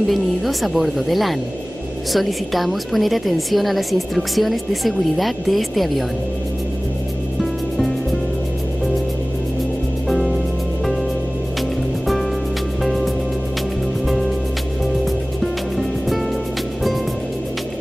Bienvenidos a bordo de LAN. Solicitamos poner atención a las instrucciones de seguridad de este avión.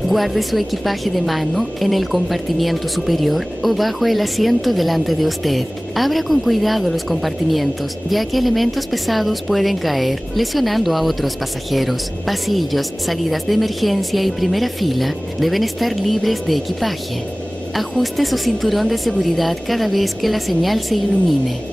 Guarde su equipaje de mano en el compartimiento superior o bajo el asiento delante de usted. Abra con cuidado los compartimientos, ya que elementos pesados pueden caer, lesionando a otros pasajeros. Pasillos, salidas de emergencia y primera fila deben estar libres de equipaje. Ajuste su cinturón de seguridad cada vez que la señal se ilumine.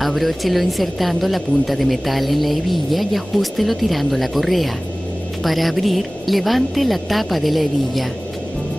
Abróchelo insertando la punta de metal en la hebilla y ajústelo tirando la correa. Para abrir, levante la tapa de la hebilla.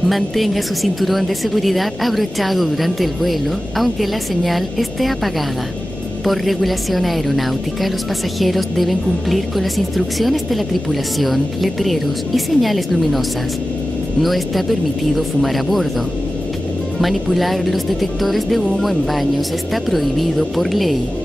Mantenga su cinturón de seguridad abrochado durante el vuelo, aunque la señal esté apagada. Por regulación aeronáutica, los pasajeros deben cumplir con las instrucciones de la tripulación, letreros y señales luminosas. No está permitido fumar a bordo. Manipular los detectores de humo en baños está prohibido por ley.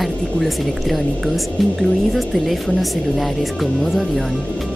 Artículos electrónicos, incluidos teléfonos celulares con modo avión,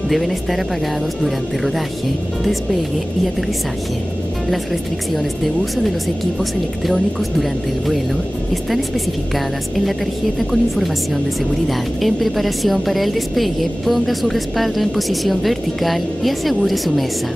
deben estar apagados durante rodaje, despegue y aterrizaje. Las restricciones de uso de los equipos electrónicos durante el vuelo están especificadas en la tarjeta con información de seguridad. En preparación para el despegue, ponga su respaldo en posición vertical y asegure su mesa.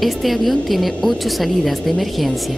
Este avión tiene ocho salidas de emergencia.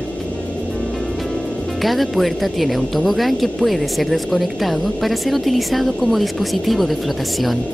Cada puerta tiene un tobogán que puede ser desconectado para ser utilizado como dispositivo de flotación.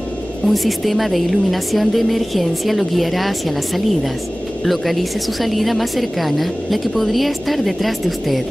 Un sistema de iluminación de emergencia lo guiará hacia las salidas. Localice su salida más cercana, la que podría estar detrás de usted.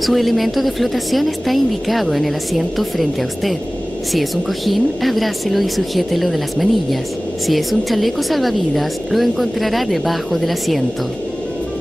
Su elemento de flotación está indicado en el asiento frente a usted. Si es un cojín, abrácelo y sujételo de las manillas. Si es un chaleco salvavidas, lo encontrará debajo del asiento.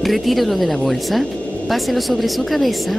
Retírelo de la bolsa Páselo sobre su cabeza,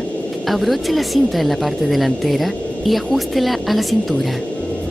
abroche la cinta en la parte delantera y ajústela a la cintura.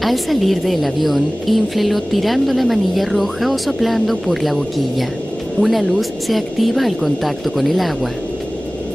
Al salir del avión, inflelo tirando la manilla roja o soplando por la boquilla. Una luz se activa al contacto con el agua.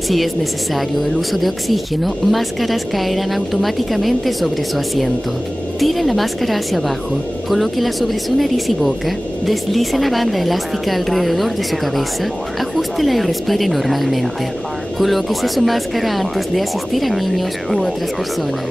Si es necesario el uso de oxígeno, máscaras caerán automáticamente sobre su asiento. Tire la máscara hacia abajo, colóquela sobre su nariz y boca, deslice la banda elástica alrededor de su cabeza, ajústela y respire normalmente. Colóquese su máscara antes de asistir a niños u otras personas.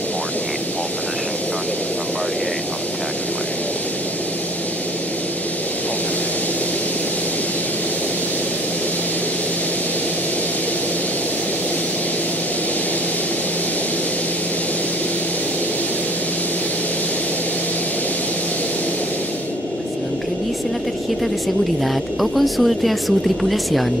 Tarjeta de seguridad o consulte a su tripulación.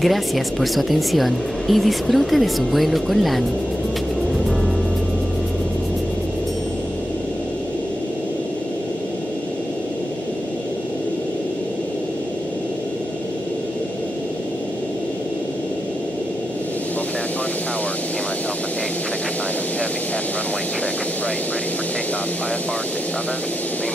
Gracias por su atención y disfrute de su vuelo con LAN.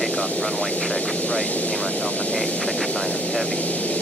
Takeoff, runway 6, right, Lima Alpha 869 Heavy.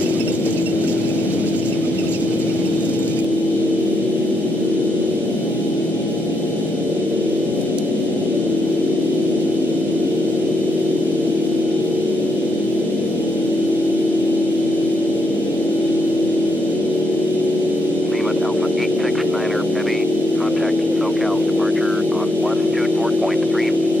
SoCal departure on 124.3.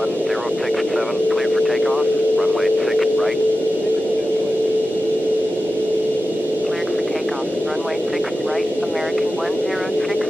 1067, clear for takeoff, runway 6 right. Cleared for takeoff, runway 6 right, American 106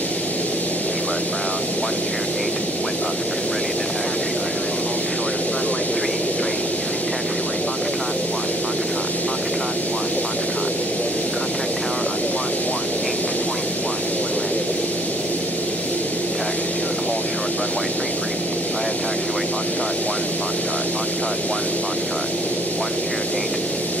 Foxtrot, Foxtrot 1, Foxtrot 128.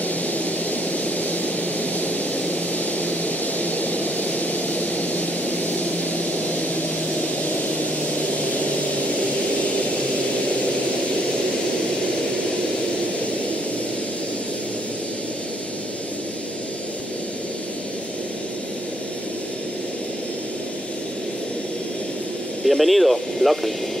Bienvenido, Locke.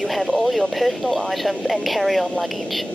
You have all your personal items and carry-on luggage.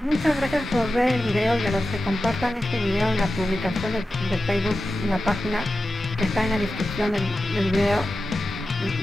Muchas gracias por ver el video y los que compartan este video en la publicación de, Facebook en la página que está en la descripción del, del video.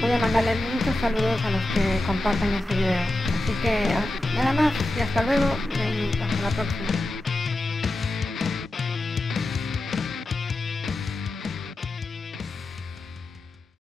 Voy a mandarles muchos saludos a los que compartan este video. Así que ah, nada más y hasta luego y hasta la próxima.